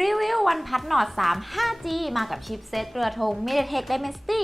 รีวิววันพัดหนอด 3 5G มากับชิปเซตเรือธง MediaTek Dimensity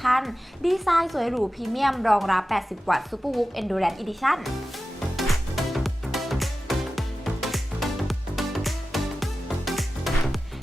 9000 ดีไซน์สวยหรูพรีเมียม รองรับ 80 วัตต์ Superwook Endurance Edition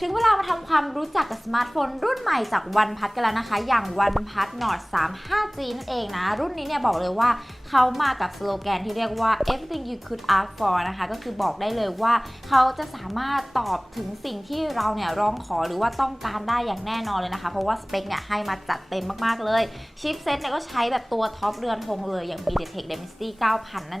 ถึงเวลามาทำความรู้จักกับสมาร์ทโฟนรุ่นใหม่จากวันพัดกันแล้วนะคะ อย่างวันพัด Nord 3 5G นั่นเองนะ รุ่นนี้เนี่ยบอกเลยว่าเขามากับสโลแกนที่เรียกว่า everything you could ask for นะคะ ก็คือบอกได้เลยว่าเขาจะสามารถตอบถึงสิ่งที่เราเนี่ยร้องขอหรือว่าต้องการได้อย่างแน่นอนเลยนะคะ เพราะว่าสเปคเนี่ยให้มาจัดเต็มมากๆเลย ชิปเซ็ตเนี่ยก็ใช้แบบตัวท็อปเรือนธงเลยอย่าง MediaTek Dimensity 9000 นั่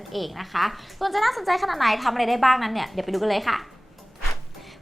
นเองนะคะส่วนจะน่าสนใจขนาดไหนทำอะไรได้บ้างนั้นเนี่ยเดี๋ยวไปดูกันเลยค่ะ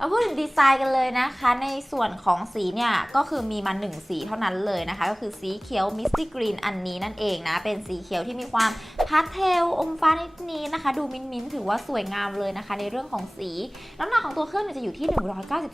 มาพูดถึงดีไซน์กันเลยนะคะ ในส่วนของสีเนี่ย ก็คือมีมา 1 สีเท่านั้นเลยนะคะ ก็คือสีเขียวมิสตี้กรีนอันนี้นั่นเองนะ เป็นสีเขียวที่มีความ พาสเทลอมฟ้านิดนี้นะคะ ดูมินมินถือว่าสวยงามเลยนะคะ ในเรื่องของสี น้ำหนักของตัวเครื่องเนี่ยจะอยู่ที่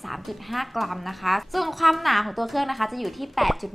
193.5 กรัมนะคะ ส่วนความหนาของตัวเครื่องนะคะจะอยู่ที่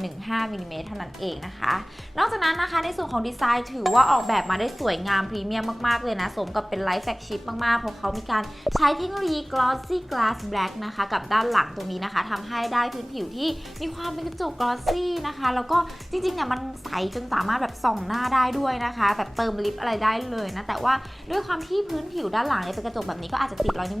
8.15มิลลิเมตรเท่านั้นเองนะคะ นอกจากนั้นนะคะในส่วนของดีไซน์ถือว่าออกแบบมาได้สวยงามพรีเมียมมากๆเลยนะ สมกับเป็นไลฟ์แฟกชิปมากๆ เพราะเขามีการใช้เทคโนโลยี glossy glass black นะคะ กับด้านหลังตรงนี้นะคะทำให้ได้พื้นผิวที่มีความเป็นกระจก glossy นะคะ แล้วก็จริงๆเนี่ยมันใสจนสามารถแบบส่องหน้าได้ด้วยนะคะแบบเติติมลิปอะไรได้เลยนะ แต่ว่าด้วยความที่พื้นผิวด้านหลังเนี่ยเป็นกระจกแบบนี้ก็อาจจะติดรอยนิ้ว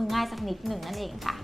มือง่ายสักนิดหนึ่งนั่นเองค่ะ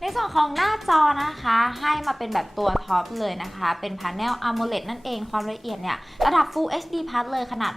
ในส่วนของหน้าจอนะคะให้มาเป็นแบบตัวท็อปเลยนะคะ เป็น Panel AMOLED นั่นเองความละเอียดเนี่ย ระดับ Full HD Plus เลยขนาด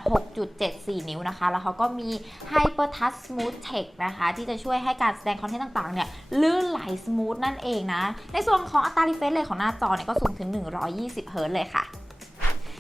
6.74 นิ้วนะคะ แล้วเขาก็มี Hyper Touch Smooth Tech นะคะ ที่จะช่วยให้การแสดงคอนเทนต์ต่างๆ เนี่ย ลื่นไหลสมูทนั่นเองนะ ในส่วนของอัตรา refresh rate ของหน้าจอเนี่ยก็สูงถึง 120 Hz เลยค่ะ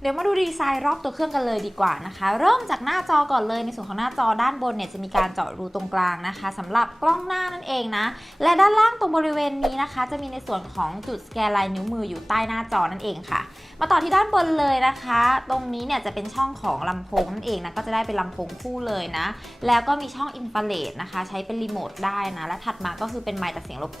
เดี๋ยวมาดูดีไซน์รอบตัวเครื่องกันเลยดีกว่านะคะ เริ่มจากหน้าจอก่อนเลยในส่วนของหน้าจอด้านบนเนี่ยจะมีการเจาะรูตรงกลางนะคะสำหรับกล้องหน้านั่นเองนะ และด้านล่างตรงบริเวณนี้นะคะ จะมีในส่วนของจุดสแกนลายนิ้วมืออยู่ใต้หน้าจอนั่นเองค่ะ มาต่อที่ด้านบนเลยนะคะ ตรงนี้เนี่ยจะเป็นช่องของลำโพงนั่นเองนะก็จะได้เป็นลำโพงคู่เลยนะ แล้วก็มีช่องอินฟราเรดนะคะ ใช้เป็นรีโมทได้นะและถัดมาก็คือเป็นไมค์ตัดเสียงรบก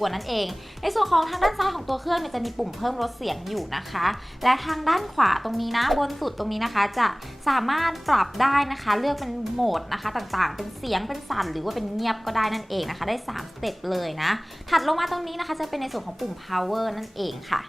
วนนั่นเอง ในส่วนของทางด้านซ้ายของตัวเครื่องเนี่ยจะมีปุ่มเพิ่มลดเสียงอยู่นะคะ และทางด้านขวาตรงนี้นะบนสุดตรงนี้นะคะจะสามารถปรับได้นะคะ เลือกเป็นโหมดนะคะต่างๆ เป็นเสียงเป็นสั่นหรือว่าเป็นเงียบก็ได้นั่นเองนะคะ ได้ 3 สเต็ปเลยนะ ถัดลงมาตรงนี้นะคะ จะเป็นในส่วนของปุ่ม power นั่นเองค่ะ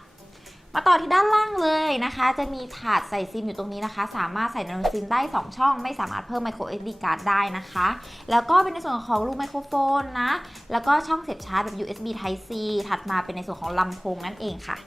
มาต่อที่ด้านล่างเลยนะคะ จะมีถาดใส่ซิมอยู่ตรงนี้นะคะ สามารถใส่นาโนซิมได้ 2 ช่อง ไม่สามารถเพิ่ม micro SD card ได้นะคะ แล้วก็เป็นในส่วนของรูไมโครโฟนนะ แล้วก็ช่องเสียบชาร์จแบบ USB Type C ถัดมาเป็นในส่วนของลำโพงนั่นเองค่ะ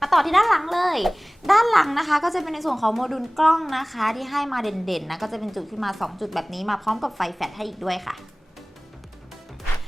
มาต่อที่ด้านหลังเลย ด้านหลังนะคะ ก็จะเป็นในส่วนของโมดูลกล้องนะคะ ที่ให้มาเด่นๆนะก็จะเป็นจุดขึ้นมา 2 จุดแบบนี้มาพร้อมกับไฟแฟลชให้อีกด้วยค่ะ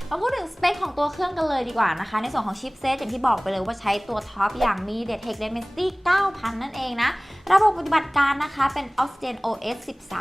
มาพูดถึงสเปคของตัวเครื่องกันเลยดีกว่านะคะ ในส่วนของชิปเซตอย่างที่บอกไปเลยว่าใช้ตัวท็อปอย่าง MediaTek Dimensity 9000 นั่นเองนะ ระบบปฏิบัติการนะคะเป็น Oxygen OS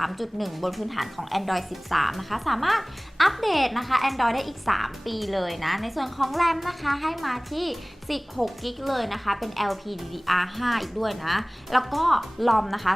13.1 บนพื้นฐานของ Android 13 นะคะ สามารถอัปเดตนะคะ Android ได้อีก 3 ปีเลยนะ ในส่วนของแรมนะคะให้มาที่ 16 กิกเลยนะคะ เป็น LPDDR5 อีกด้วยนะ แล้วก็ลอมนะคะ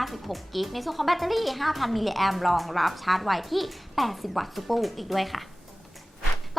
256 กิก ในส่วนของแบตเตอรี่ 5,000 มิลลิแอมรองรับชาร์จไวที่ 80 วัตต์ Superwook อีกด้วยค่ะ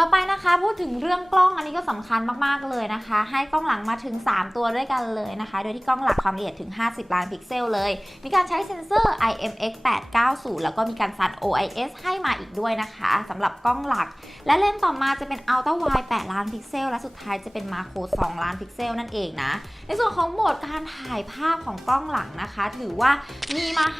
ต่อไปนะคะพูดถึงเรื่องกล้องอันนี้ก็สำคัญมากๆเลยนะคะ ให้กล้องหลังมาถึง 3 ตัวด้วยกันเลยนะคะ โดยที่กล้องหลักความละเอียดถึง 50 ล้านพิกเซลเลย มีการใช้เซ็นเซอร์ IMX890 แล้วก็มีการสั่น OIS ให้มาอีกด้วยนะคะสำหรับกล้องหลัก และเลนส์ต่อมาจะเป็น Ultra Wide 8 ล้านพิกเซล และสุดท้ายจะเป็นมาโคร2ล้านพิกเซลนั่นเองนะ ในส่วนของโหมดการถ่ายภาพของกล้องหลังนะคะ ถือว่ามีมาใ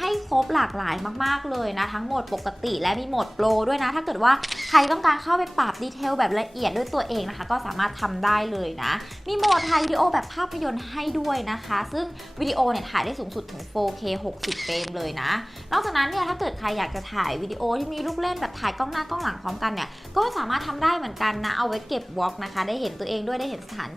ห้ครบหลากหลายมาก ๆเลยนะทั้งโหมดปกติและมีโหมดโปรด้วยนะ ถ้าเกิดว่าใครต้องการเข้าไปปรับดีเทลแบบละเอียดด้วยตัวเองนะคะ ก็สามารถทำได้เลยนะมีโหมดถ่ายวิดีโอแบบภาพยนตร์ให้ด้วยนะคะ ซึ่งวิดีโอเนี่ยถ่ายได้สูงสุดถึง 4K 60 เฟรมเลยนะ นอกจากนั้นเนี่ยถ้าเกิดใครอยากจะถ่ายวิดีโอที่มีลูกเล่นแบบถ่ายกล้องหน้ากล้องหลังพร้อมกันเนี่ยก็สามารถทำได้เหมือนกันนะเอาไว้เก็บวอล์กนะคะ ได้เห็นตัวเองด้วยได้เห็นสถาน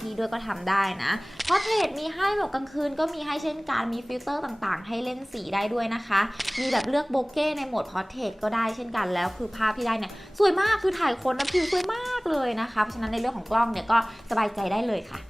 ที่ด้วยก็ทำได้นะเพราะเทรดมีให้แบบกลางคืนก็มีให้เช่นกันมีฟิลเตอร์ต่างๆ ให้เล่นสีได้ด้วยนะคะ มีแบบเลือกโบเก้ในโหมดพอร์เทรตก็ได้เช่นกันแล้ว คือภาพที่ได้เนี่ยสวยมากคือถ่ายคนนะผิวสวยมากเลยนะคะ เพราะฉะนั้นในเรื่องของกล้องเนี่ยก็สบายใจได้เลยค่ะ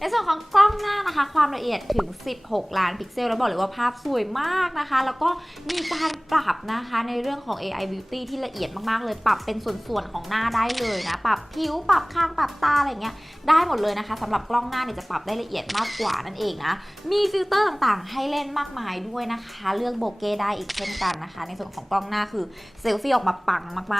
ในส่วนของกล้องหน้านะคะ ความละเอียดถึง 16 ล้านพิกเซล แล้วบอกเลยว่าภาพสวยมากนะคะ แล้วก็มีการปรับนะคะในเรื่องของ AI Beauty ที่ละเอียดมากๆ เลย ปรับเป็นส่วนๆ ของหน้าได้เลยนะ ปรับผิว ปรับข้าง ปรับตาอะไรอย่างเงี้ย ได้หมดเลยนะคะสำหรับกล้องหน้าเนี่ยจะปรับได้ละเอียดมากกว่านั่นเองนะ มีฟิลเตอร์ต่างๆ ให้เล่นมากมายด้วยนะคะ เลือกโบเก้ได้อีกเช่นกันนะคะ ในส่วนของกล้องหน้าคือเซลฟี่ออกมาปังม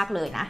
าก ๆ เลยนะ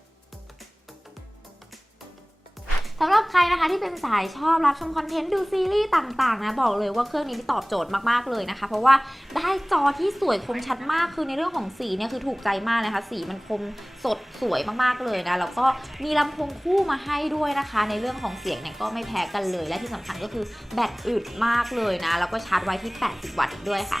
สำหรับใครนะคะที่เป็นสายชอบรับชมคอนเทนต์ดูซีรีส์ต่างๆนะบอกเลยว่าเครื่องนี้ตอบโจทย์มากๆเลยนะคะ เพราะว่าได้จอที่สวยคมชัดมากคือในเรื่องของสีเนี่ยคือถูกใจมากนะคะ สีมันคมสดสวยมากๆเลยนะแล้วก็มีลำโพงคู่มาให้ด้วยนะคะ ในเรื่องของเสียงเนี่ยก็ไม่แพ้กันเลย และที่สำคัญก็คือแบตอึดมากเลยนะแล้วก็ชาร์จไว้ที่ 80 วัตต์ด้วยค่ะ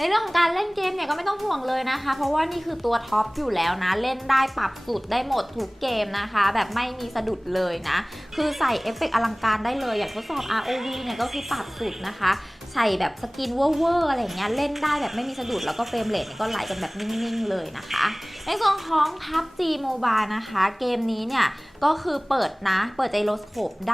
ในเรื่องของการเล่นเกมเนี่ยก็ไม่ต้องห่วงเลยนะคะ เพราะว่านี่คือตัวท็อปอยู่แล้วนะ เล่นได้ปรับสุดได้หมดทุกเกมนะคะ แบบไม่มีสะดุดเลยนะ คือใส่เอฟเฟกต์อลังการได้เลย อย่างทดสอบ ROV เนี่ยก็คือปรับสุดนะคะ ใส่แบบสกินเวอร์ๆอะไรอย่างเงี้ยเล่นได้แบบไม่มีสะดุดแล้วก็เฟรมเรทก็ไหลกันแบบนิ่งๆเลยนะคะ ในส่วนของ PUBG Mobile นะคะ เกมนี้เนี่ยก็คือเปิดนะ เปิดไจโรสโคปไ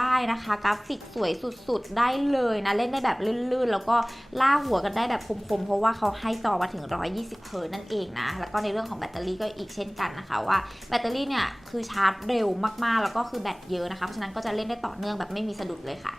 ด้นะคะ กราฟิกสวยสุดๆ ได้เลยนะ เล่นได้แบบลื่นๆ แล้วก็ล่าหัวกันได้แบบคมๆ เพราะว่าเขาให้จอมาถึง 120เฮิร์นั่นเองนะ แล้วก็ในเรื่องของแบตเตอรี่ก็อีกเช่นกันนะคะ ว่าแบตเตอรี่เนี่ยคือชาร์จเร็วมากๆ แล้วก็คือแบตเยอะนะคะ เพราะฉะนั้นก็จะเล่นได้ต่อเนื่องแบบไม่มีสะดุดเลยค่ะ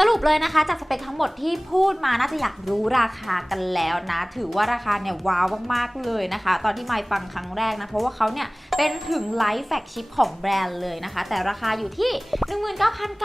สรุปเลยนะคะ จากสเปคทั้งหมดที่พูดมาน่าจะอยากรู้ราคากันแล้วนะ ถือว่าราคาเนี่ยว้าวมากๆเลยนะคะ ตอนที่ไมฟังครั้งแรกนะ เพราะว่าเขาเนี่ยเป็นถึงไลฟ์แฟกชิปของแบรนด์เลยนะคะ แต่ราคาอยู่ที่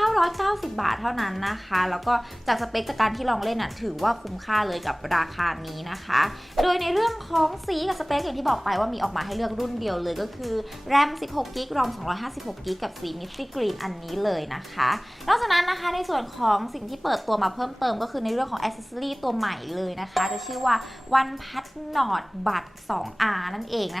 19,990 บาทเท่านั้นนะคะ แล้วก็จากสเปคจากการที่ลองเล่นน่ะถือว่าคุ้มค่าเลยกับราคานี้นะคะ โดยในเรื่องของสีกับสเปคอย่างที่บอกไปว่ามีออกมาให้เลือกรุ่นเดียวเลยก็คือ RAM 16 g b ROM 256 g b กับสี Misty Green อันนี้เลยนะคะ นอกจากนั้นนะคะในส่วนของสิ่งที่เปิดตัวมาเพิ่มเติมก็คือในเรื่องของอ c เซ s o r y ตัวใหม่เลยนะคะ จะชื่อว่า One Pat Nord บัต 2R นั่นเองน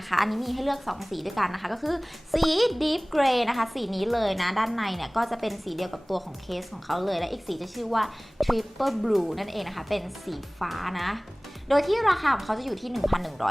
ะคะ อันนี้มีให้เลือก 2 สีด้วยกันนะคะ ก็คือสี Deep Gray นะคะ สีนี้เลยนะ ด้านในเนี่ยก็จะเป็นสีเดียวกับตัวของเคสของเขาเลย และอีกสีจะชื่อว่า Triple Blue นั่นเองนะคะ เป็นสีฟ้านะ โดยที่ราคาของเขาจะอยู่ที่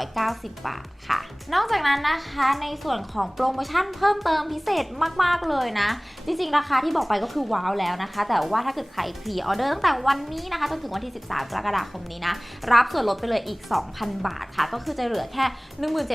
1,190 บาทค่ะ นอกจากนั้นนะคะในส่วนของโปรโมชั่นเพิ่มเติมพิเศษมาก ๆ เลยนะ จริง ๆ ราคาที่บอกไปก็คือว้าวแล้วนะคะ แต่ว่าถ้าเกิดใครพรีออเดอร์ตั้งแต่วันนี้นะคะจนถึงวันที่ 13 กรกฎาคมนี้นะ รับส่วนลดไปเลยอีก 2,000 บาทค่ะ ก็คือจะเหลือแค่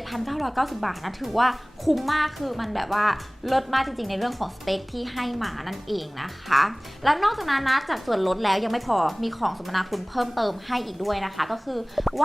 17,990 บาทนะถือว่าคุ้มมากคือมันแบบว่าลดมากจริง ๆ ในเรื่องของสเปคที่ให้มานั่นเองนะคะ แล้วนอกจากนั้นนะจากส่วนลดแล้วยังไม่พอมีของสมนาคุณเพิ่มเติมให้อีกด้วยนะคะ ก็คือ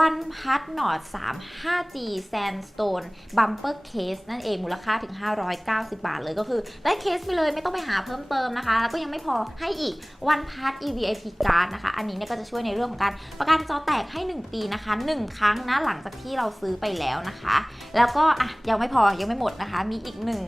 One Part Nord 3 5G Sandstone Bumper Case นั่นเองมูลค่าถึง 590 บาทเลยก็คือ ได้เคสไปเลยไม่ต้องไปหาเพิ่มเติมนะคะ แล้วก็ยังไม่พอให้อีก One Part EVIP Card นะคะ อันนี้เนี่ยก็จะช่วยในเรื่องของการประกันจอแตกให้ 1 ปีนะคะ 1 ครั้งนะหลังจากที่เราซื้อไปแล้วนะคะ แล้วก็อะยังไม่พอยังไม่หมดนะคะ มีอีกหนึ่ง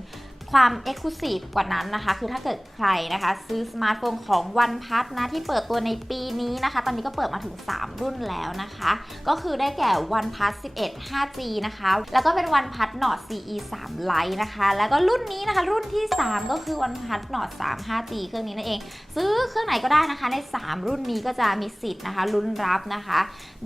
ความ Exclusive กว่านั้นนะคะ คือถ้าเกิดใครนะคะ ซื้อสมาร์ทโฟนของ OnePlus นะที่เปิดตัวในปีนี้นะคะ ตอนนี้ก็เปิดมาถึง 3 รุ่นแล้วนะคะ ก็คือได้แก่ OnePlus 11 5G นะคะ แล้วก็เป็น OnePlus Nord CE 3 Lite นะคะ แล้วก็รุ่นนี้นะคะรุ่นที่ 3 ก็คือ OnePlus Nord 3 5G เครื่องนี้นั่นเอง ซื้อเครื่องไหนก็ได้นะคะ ใน 3 รุ่นนี้ก็จะมีสิทธิ์นะคะลุ้นรับนะคะ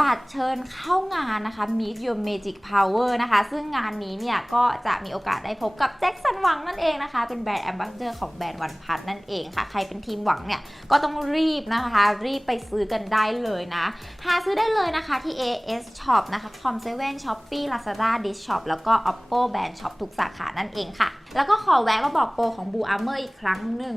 บัตรเชิญเข้างานนะคะ Meet Your Magic Power นะคะ ซึ่งงานนี้เนี่ยก็จะมีโอกาสได้พบกับแจ็คสันหวังนั่นเองนะคะ เป็นแบรนด์แอมบาสเดอร์ของแบรนด์วันพัทนั่นเองค่ะ ใครเป็นทีมหวังเนี่ย ก็ต้องรีบนะคะ รีบไปซื้อกันได้เลยนะ หาซื้อได้เลยนะคะที่ AS Shop นะคะ Com7 Shopee Lazada Dish Shop แล้วก็ Oppo Band Shop ทุกสาขานั่นเองค่ะ แล้วก็ขอแวะมาบอกโปรของ Blue Armor อีกครั้งหนึ่ง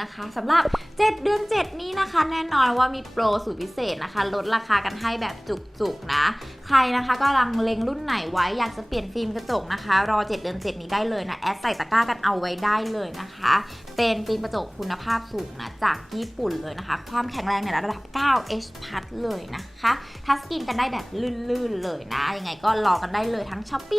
นะคะสำหรับ 7 เดือน 7 นี้นะคะ แน่นอนว่ามีโปรสุดพิเศษนะคะ ลดราคากันให้แบบจุกๆนะ ใครนะคะก็ลังเล็งรุ่นไหนไว้อยากจะเปลี่ยนฟิล์มกระจกนะคะ รอ 7 เดือน 7 นี้ได้เลยนะแอดใส่ตะกร้ากันเอาไว้ได้เลยนะคะ เป็นฟิล์มกระจกคุณภาพสูงนะจากญี่ปุ่นเลยนะคะ ความแข็งแรงในยระดับ 9 H พัดเลยนะคะทัสกรีนกันได้แบบลื่นๆเลยนะยังไงก็รอกันได้เลยทั้ง s h อ p e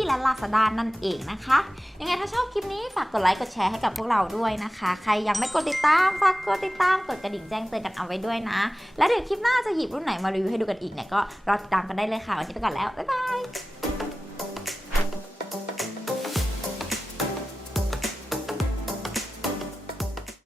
e และ Lazada นั่นเองนะคะยังไงถ้าชอบคลิปนี้ฝากกดไลค์กดแชร์ให้กับพวกเราด้วยนะคะ ใครยังไม่กดติดตามฝากกดติดตามกดกระดิ่งแจ้งเตือนกันเอาไว้ด้วยนะ และเดี๋ยวคลิปหน้าจะหยิบรุ่นไหนมารีวิวให้ดูกันอีกเนี่ยก็รอติดตามกันได้เลยค่ะวันนี้ไปก่อนแล้วบ๊ายบาย